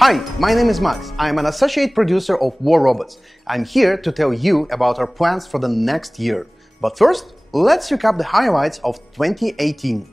Hi, my name is Max. I'm an associate producer of War Robots. I'm here to tell you about our plans for the next year. But first, let's recap the highlights of 2018.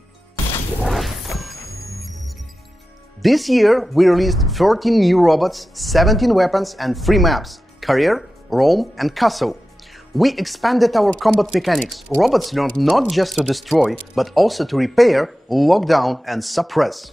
This year, we released 13 new robots, 17 weapons, and 3 maps Carrier, Rome, and Castle. We expanded our combat mechanics. Robots learned not just to destroy, but also to repair, lock down, and suppress.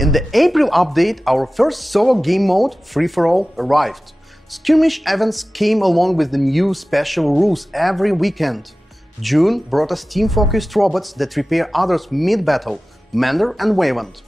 In the April update, our first solo game mode, Free for All, arrived. Skirmish events came along with the new special rules every weekend. June brought us team-focused robots that repair others mid-battle, Mender and Weyland.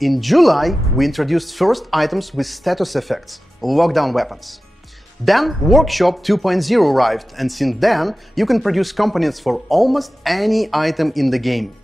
In July, we introduced first items with status effects, lockdown weapons. Then Workshop 2.0 arrived, and since then, you can produce components for almost any item in the game.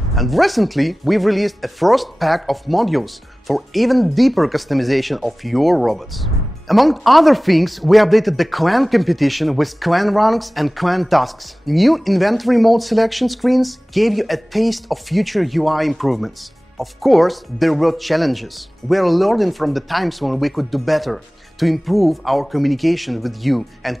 And recently, we've released a first pack of modules for even deeper customization of your robots. Among other things, we updated the clan competition with clan ranks and clan tasks. New inventory mode selection screens gave you a taste of future UI improvements. Of course, there were challenges. We are learning from the times when we could do better to improve our communication with you and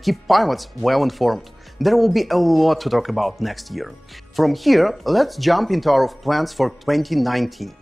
keep pilots well informed. There will be a lot to talk about next year. From here, let's jump into our plans for 2019.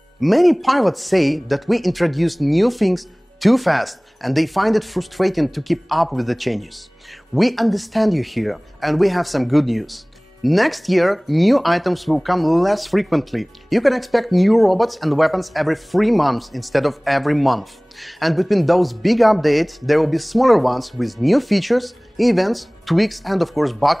Many pilots say that we introduce new things too fast and they find it frustrating to keep up with the changes. We understand you here and we have some good news. Next year, new items will come less frequently. You can expect new robots and weapons every three months instead of every month. And between those big updates, there will be smaller ones with new features, events, tweaks, and of course bug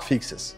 fixes.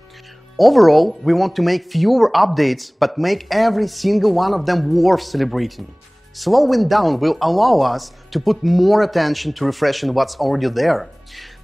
Overall, we want to make fewer updates, but make every single one of them worth celebrating. Slowing down will allow us to put more attention to refreshing what's already there.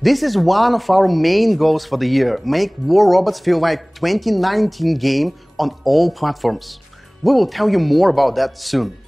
This is one of our main goals for the year, make War Robots feel like 2019 game on all platforms. We will tell you more about that soon.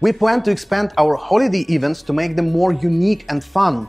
We plan to expand our holiday events to make them more unique and fun.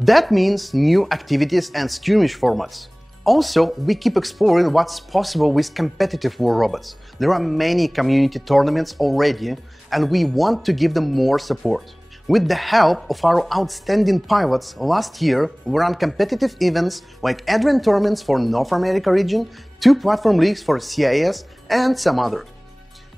That means new activities and skirmish formats. Also, we keep exploring what's possible with competitive war robots. There are many community tournaments already, and we want to give them more support. With the help of our outstanding pilots, last year we ran competitive events like Adrian tournaments for North America region, two platform leagues for CIS, and some others.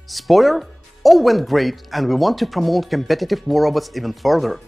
Spoiler, all went great and we want to promote competitive war robots even further.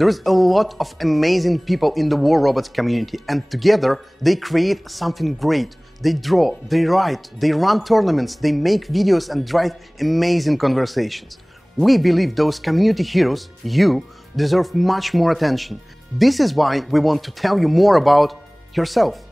There is a lot of amazing people in the War Robots community, and together they create something great. They draw, they write, they run tournaments, they make videos and drive amazing conversations. We believe those community heroes, you, deserve much more attention. This is why we want to tell you more about yourself,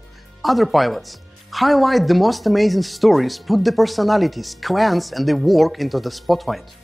other pilots. Highlight the most amazing stories, put the personalities, clans, and their work into the spotlight.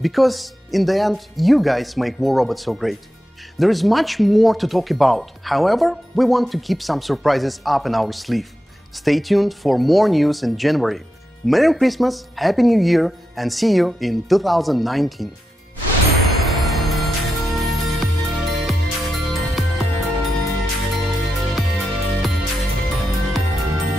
Because in the end, you guys make War Robots so great. There is much more to talk about. However, we want to keep some surprises up in our sleeve. Stay tuned for more news in January. Merry Christmas, Happy New Year, and see you in 2019.